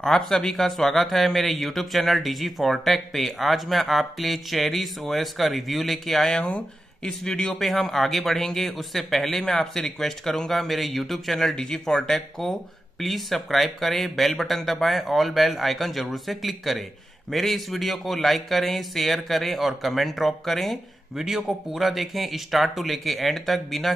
आप सभी का स्वागत है मेरे YouTube चैनल डीजी फॉरटेक पे। आज मैं आपके लिए चेरिस ओएस का रिव्यू लेके आया हूँ। इस वीडियो पे हम आगे बढ़ेंगे। उससे पहले मैं आपसे रिक्वेस्ट करूँगा मेरे YouTube channel DG four tech को प्लीज़ सब्सक्राइब करें बेल बटन दबाएँ ऑल बेल आइकन ज़रूर से क्लिक करें। मेरे इस वीडियो को लाइक करें शेयर करें और कमेंट ड्रॉप करें। वीडियो को पूरा देखें स्टार्ट टू लेके एंड तक बिना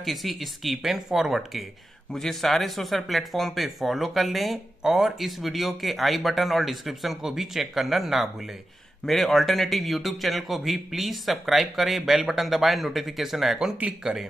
किसी स्कीप एंड फॉरवर्ड के। मुझे सारे सोशल प्लेटफॉर्म पे फॉलो कर लें और इस वीडियो के आई बटन और डिस्क्रिप्शन को भी चेक करना ना भूलें। मेरे ऑल्टरनेटिव यूट्यूब चैनल को भी प्लीज़ सब्सक्राइब करें बेल बटन दबाएँ नोटिफिकेशन आइकॉन क्लिक करें।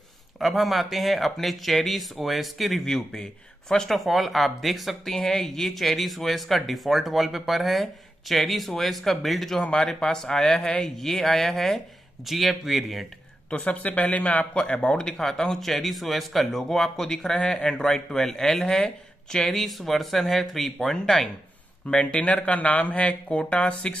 अब हम आते हैं अपने चेरीस ओएस के रिव्यू पे। फ़र्स्ट ऑफ़ ऑल आप देख सकते हैं, ये चेरीस ओएस का डिफ़ॉल्ट वॉलपेपर है। चेरीस ओएस का बिल्ड जो हमारे पास आया है, ये आया है जीएफ वेरिएंट तो सबसे पहले मैं आपको अबाउट दिखाता हूँ। चेरिस ओएस का लोगो आपको दिख रहा है। एंड्रॉइड 12 एल है। चेरिस वर्सन है 3.9 मेंटेनर का नाम है कोटा सिक्स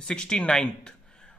सिक्सटी नाइन्थ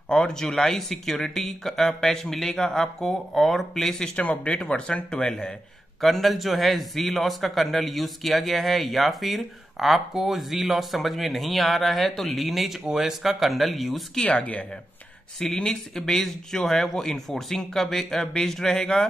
और जुलाई सिक्योरिटी पैच मिलेगा आपको। और प्ले सिस्टम अपडेट वर्सन 12 है। कर्नल जो है जी लॉस का कर्नल यूज़ किया गया है। या फिर आपको जी लॉस समझ में नहीं आ रहा है तो लीनेज ओएस का कर्नल यूज़ किया गया है। सिलिनिक्स बेस्ड जो है वो इन्फोर्सिंग का बेस्ड रहेगा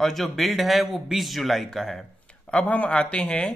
और जो बिल्ड है वो 20 जुलाई का है। अब हम आते हैं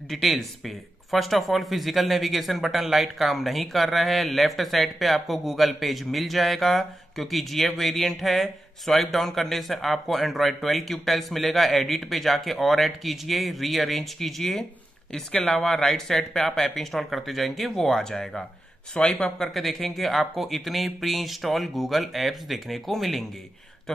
डिटेल्स पे। First of all physical navigation button light काम नहीं कर रहा है। लेफ़्ट साइड पे आपको गूगल पेज मिल जाएगा, क्योंकि जीएफ वेरिएंट है। स्वाइप डाउन करने से आपको एंड्रॉयड 12 क्यूब टाइल्स मिलेगा। एडिट पे जाके और ऐड कीजिए रीअरेंज कीजिए। इसके अलावा राइट साइड पे आप ऐप इंस्टॉल करते जाएँगे, वो आ जाएगा। स्वाइप अप करके देखेंगे, आपको इतने प्री इंस्टॉल गूगल एप्स देखने को मिलेंगे। तो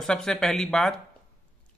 सबसे पहली बात,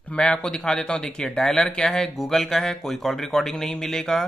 मैं आपको दिखा देता हूँ, देखिए डायलर क्या है गूगल का है, कोई कॉल रिकॉर्डिंग नहीं मिलेगा,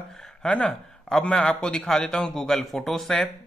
है ना? अब मैं आपको दिखा देता हूँ गूगल फोटोस ऐप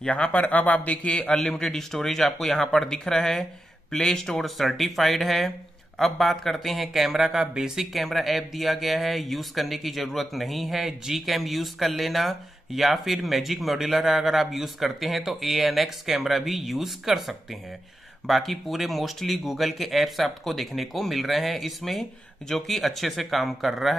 यहाँ पर अब आप देखिए अनलिमिटेड स्टोरेज आपको यहाँ पर दिख रहा है प्ले स्टोर सर्टिफाइड है। अब बात करते हैं, कैमरा का बेसिक कैमरा ऐप दिया गया है यूज़ करने की ज़रूरत नहीं है जी कैम यूज़ कर लेना या फिर मैजिक मॉड्यूलर अगर आप यूज़ करते हैं तो ए एन एक्स कैमरा भी यूज़ कर सकते हैं। बाकी पूरे मोस्टली गूगल के एप्स आपको देखने को मिल रहे हैं इसमें जो कि अच्छे से काम कर रहा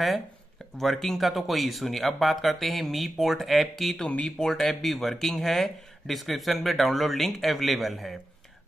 है। वर्किंग का तो कोई इशू नहीं। अब बात करते हैं मी पोर्ट ऐप की तो मी पोर्ट ऐप भी वर्किंग है। डिस्क्रिप्शन में डाउनलोड लिंक अवेलेबल है।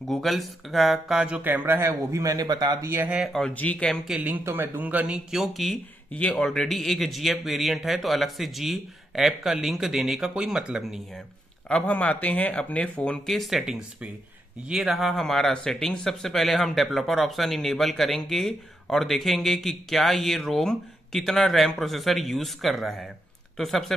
गूगल का, का जो कैमरा है वो भी मैंने बता दिया है। और जी कैम के लिंक तो मैं दूँगा नहीं क्योंकि ये ऑलरेडी एक जी एप वेरियंट है तो अलग से जी ऐप का लिंक देने का कोई मतलब नहीं है। अब हम आते हैं अपने फ़ोन के सेटिंग्स पे। ये रहा हमारा सेटिंग। सबसे पहले हम डेवलपर ऑप्शन इनेबल करेंगे और देखेंगे कि क्या ये रोम कितना रैम प्रोसेसर यूज़ कर रहा है। तो सबसे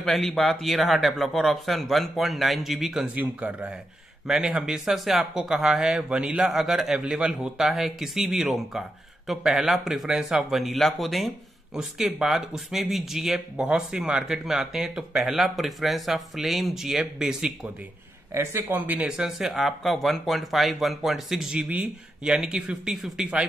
पहली बात, ये रहा डेवलपर ऑप्शन। 1.9 जीबी कंज्यूम कर रहा है। मैंने हमेशा से आपको कहा है, वनीला अगर अवेलेबल होता है किसी भी रोम का तो पहला प्रेफरेंस आप वनीला को दें। उसके बाद उसमें भी जीएफ बहुत से मार्केट में आते हैं तो पहला प्रेफरेंस आप फ्लेम जीएफ बेसिक को दें। ऐसे कॉम्बिनेशन से आपका 1.5 1.6 जीबी यानी कि 50 55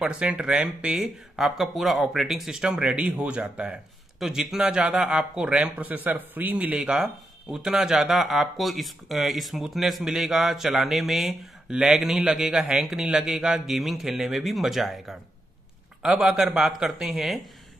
परसेंट रैम पे आपका पूरा ऑपरेटिंग सिस्टम रेडी हो जाता है। तो जितना ज़्यादा आपको रैम प्रोसेसर फ्री मिलेगा, उतना ज़्यादा आपको स्मूथनेस मिलेगा, चलाने में लैग नहीं लगेगा हैंक नहीं लगेगा गेमिंग खेलने में भी मज़ा आएगा। अब अगर बात करते हैं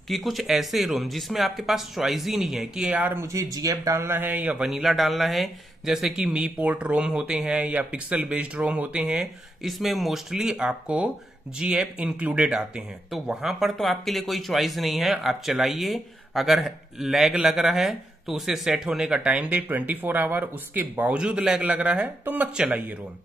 कि कुछ ऐसे रोम जिसमें आपके पास चॉइस ही नहीं है कि यार मुझे जीएफ डालना है या वनीला डालना है, जैसे कि मी पोर्ट रोम होते हैं या पिक्सल बेस्ड रोम होते हैं, इसमें मोस्टली आपको जीएफ इंक्लूडेड आते हैं। तो वहाँ पर तो आपके लिए कोई चॉइस नहीं है, आप चलाइए। अगर लैग लग रहा है तो उसे सेट होने का टाइम दे 24 फोर आवर उसके बावजूद लैग लग रहा है तो मत चलाइए रोम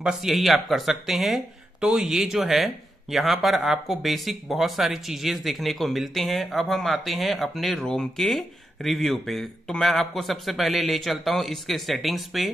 बस यही आप कर सकते हैं। तो ये जो है यहाँ पर आपको बेसिक बहुत सारी चीज़ें देखने को मिलते हैं। अब हम आते हैं अपने रोम के रिव्यू पे। तो मैं आपको सबसे पहले ले चलता हूँ इसके सेटिंग्स पे।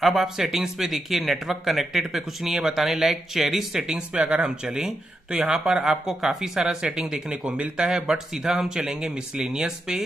अब आप सेटिंग्स पे देखिए नेटवर्क कनेक्टेड पे कुछ नहीं है बताने लायक। चेरिस सेटिंग्स पे अगर हम चलें तो यहाँ पर आपको काफ़ी सारा सेटिंग देखने को मिलता है बट सीधा हम चलेंगे मिसलेनियस पे।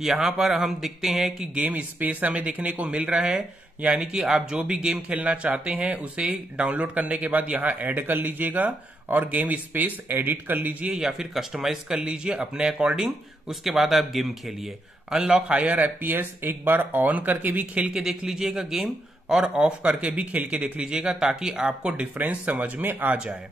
यहाँ पर हम दिखते हैं कि गेम स्पेस हमें देखने को मिल रहा है। यानी कि आप जो भी गेम खेलना चाहते हैं, उसे डाउनलोड करने के बाद यहाँ ऐड कर लीजिएगा और गेम स्पेस एडिट कर लीजिए या फिर कस्टमाइज कर लीजिए अपने अकॉर्डिंग उसके बाद आप गेम खेलिए। अनलॉक हायर एफपीएस एक बार ऑन करके भी खेल के देख लीजिएगा गेम और ऑफ़ करके भी खेल के देख लीजिएगा ताकि आपको डिफरेंस समझ में आ जाए।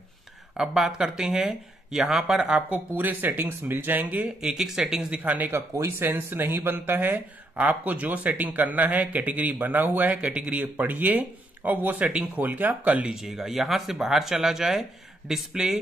अब बात करते हैं यहाँ पर आपको पूरे सेटिंग्स मिल जाएँगे। एक एक सेटिंग्स दिखाने का कोई सेंस नहीं बनता है। आपको जो सेटिंग करना है कैटेगरी बना हुआ है कैटेगरी पढ़िए और वो सेटिंग खोल के आप कर लीजिएगा। यहाँ से बाहर चला जाए डिस्प्ले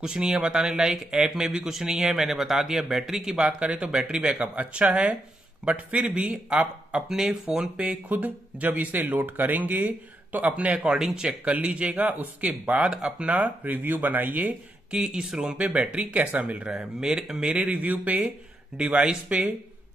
कुछ नहीं है बताने लायक ऐप में भी कुछ नहीं है। मैंने बता दिया बैटरी की बात करें तो बैटरी बैकअप अच्छा है बट फिर भी आप अपने फ़ोन पे खुद जब इसे लोड करेंगे तो अपने अकॉर्डिंग चेक कर लीजिएगा। उसके बाद अपना रिव्यू बनाइए। कि इस रोम पे बैटरी कैसा मिल रहा है। मेरे मेरे रिव्यू पे, डिवाइस पे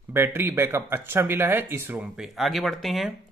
बैटरी बैकअप अच्छा मिला है इस रोम पे। आगे बढ़ते हैं।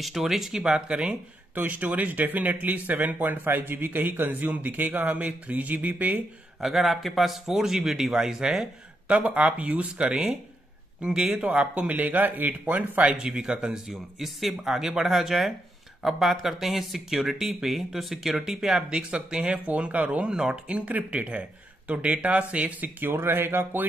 स्टोरेज की बात करें तो स्टोरेज डेफिनेटली 7.5 जीबी का ही कंज्यूम दिखेगा हमें थ्री जीबी पे। अगर आपके पास 4 जीबी डिवाइस है, तब आप यूज़ करेंगे तो आपको मिलेगा 8.5 जीबी का कंज्यूम। इससे आगे बढ़ा जाए अब बात करते हैं सिक्योरिटी पे। तो सिक्योरिटी पे आप देख सकते हैं फ़ोन का रोम नॉट इनक्रिप्टेड है। तो डेटा सेफ़, सिक्योर रहेगा, कोई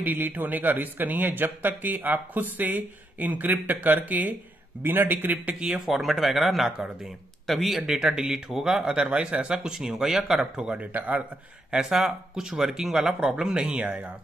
डिलीट होने का रिस्क नहीं है। जब तक कि आप खुद से इनक्रिप्ट करके बिना डिक्रिप्ट किए फॉर्मेट वगैरह ना कर दें, तभी डेटा डिलीट होगा। अदरवाइज़ ऐसा कुछ नहीं होगा या करप्ट होगा डेटा। ऐसा कुछ वर्किंग वाला प्रॉब्लम नहीं आएगा।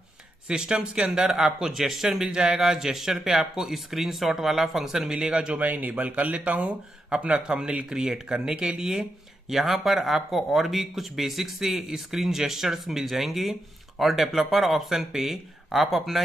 सिस्टम्स के अंदर आपको जेस्चर मिल जाएगा। जेस्चर पे आपको स्क्रीनशॉट वाला फ़ंक्शन मिलेगा जो मैं इनेबल कर लेता हूँ अपना थंबनेल क्रिएट करने के लिए। यहाँ पर आपको और भी कुछ बेसिक से स्क्रीन जेस्चर्स मिल जाएँगे। और डेवलपर ऑप्शन पे आप अपना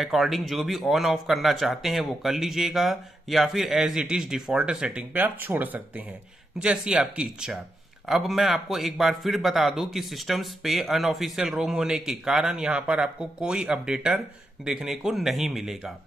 अकॉर्डिंग जो भी ऑन ऑफ़ करना चाहते हैं वो कर लीजिएगा। या फिर as it is default setting पे आप छोड़ सकते हैं। जैसी आपकी इच्छा। अब मैं आपको एक बार फिर बता दूँ कि सिस्टम्स पे अनऑफिशियल रोम होने के कारण यहाँ पर आपको कोई अपडेटर देखने को नहीं मिलेगा।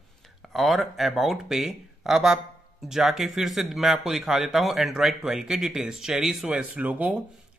और अबाउट पे, अब आप जाके फिर से मैं आपको दिखा देता हूँ एंड्रॉइड 12 के details Cherish OS logo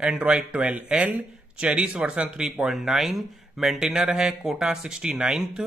Android 12 L Cherish version 3.9 maintainer है कोटा 69th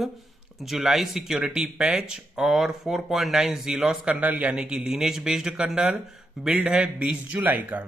जुलाई सिक्योरिटी पैच और 4.9 जीलॉस कर्नल यानी कि लीनेज बेस्ड कर्नल बिल्ड है 20 जुलाई का।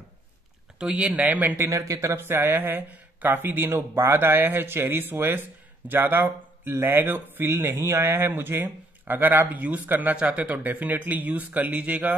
तो ये नए मेंटेनर की तरफ़ से आया है। काफ़ी दिनों बाद आया है चेरिस ओएस ज़्यादा लैग फील नहीं आया है मुझे। अगर आप यूज़ करना चाहते तो डेफिनेटली यूज़ कर लीजिएगा।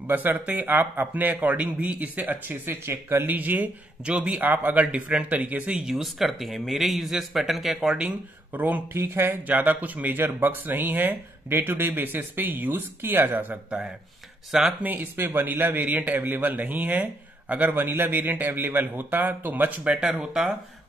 बसरते आप अपने अकॉर्डिंग भी इसे अच्छे से चेक कर लीजिए। जो भी आप अगर डिफरेंट तरीके से यूज़ करते हैं। मेरे यूजेस पैटर्न के अकॉर्डिंग रोम ठीक है, ज़्यादा कुछ मेजर बग्स नहीं है। डे टू डे बेसिस पे यूज़ किया जा सकता है। साथ में इस पे वनीला वेरिएंट अवेलेबल नहीं है। अगर वनीला वेरिएंट अवेलेबल होता तो मच बेटर होता।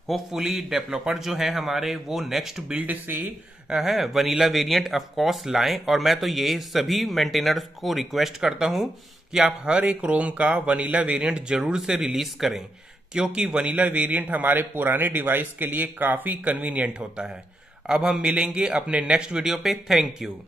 होपफुली डेवलपर जो है हमारे, वो नेक्स्ट बिल्ड से है, वनीला वेरिएंट ऑफकोर्स लाएँ। और मैं तो ये सभी मेंटेनर्स को रिक्वेस्ट करता हूँ कि आप हर एक रोम का वनीला वेरिएंट ज़रूर से रिलीज़ करें। क्योंकि वनीला वेरिएंट हमारे पुराने डिवाइस के लिए काफ़ी कन्वीनियंट होता है। अब हम मिलेंगे अपने नेक्स्ट वीडियो पे। Thank you